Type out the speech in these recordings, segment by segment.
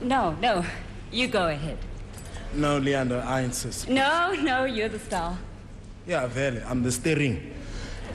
No, no. You go ahead. No, Leander, I insist. No, no, you're the star. Yeah, Vele, I'm the steering.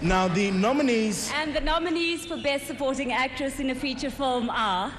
Now, the nominees. And the nominees for Best Supporting Actress in a Feature Film are.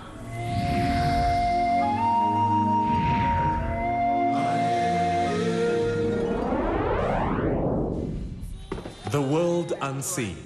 The World Unseen.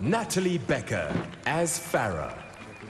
Natalie Becker as Farah.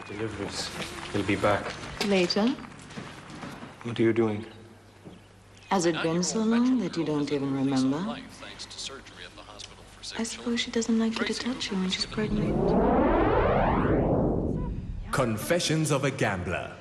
Deliveries. He'll be back. Later. What are you doing? Has it been so long that you don't even remember? I suppose she doesn't like you to touch her when she's pregnant. Confessions of a Gambler.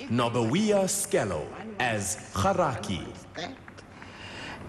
Nobawia Skello as Haraki.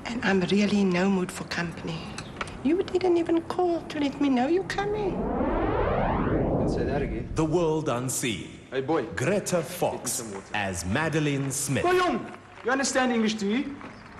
And I'm really in no mood for company. You didn't even call to let me know you're coming. Say that again. The World Unseen. Hey, boy. Grethe Fox as Madeline Smith. Go young. You understand English, do you?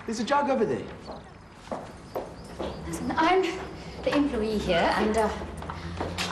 There's a jug over there. Listen, I'm the employee here, and uh,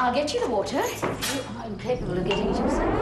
I'll get you the water. You are incapable of getting it yourself.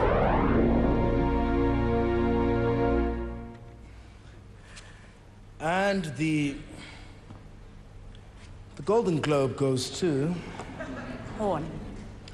And the. The Golden Globe goes to. Horn.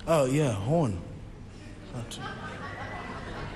Oh, yeah, Horn. Not-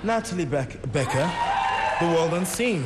Natalie Beck- Becker, The World Unseen.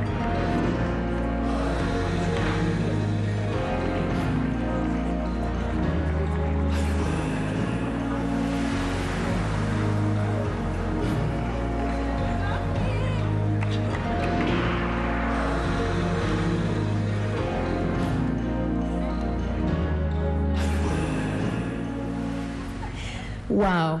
Wow.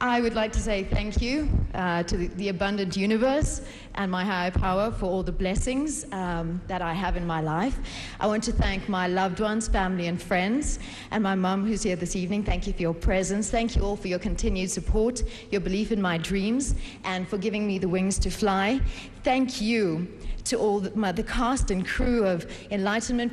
I would like to say thank you uh, to the, the abundant universe and my higher power for all the blessings um, that I have in my life. I want to thank my loved ones, family, and friends, and my mum who's here this evening. Thank you for your presence. Thank you all for your continued support, your belief in my dreams, and for giving me the wings to fly. Thank you to all the, my, the cast and crew of Enlightenment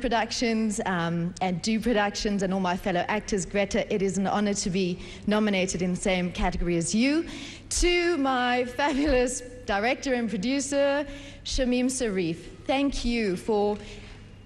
Productions um, and Do Productions and all my fellow actors. Grethe, it is an honor to be nominated in the same category as you. To my fabulous director and producer, Shamim Sarif, thank you for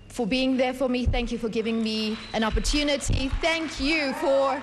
for being there for me. Thank you for giving me an opportunity. Thank you for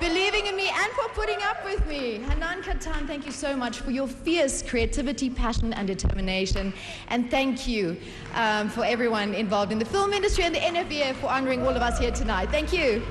believing in me and for putting up with me. Hanan Kattan, thank you so much for your fierce creativity, passion, and determination. And thank you um, for everyone involved in the film industry and the NFBA for honoring all of us here tonight. Thank you.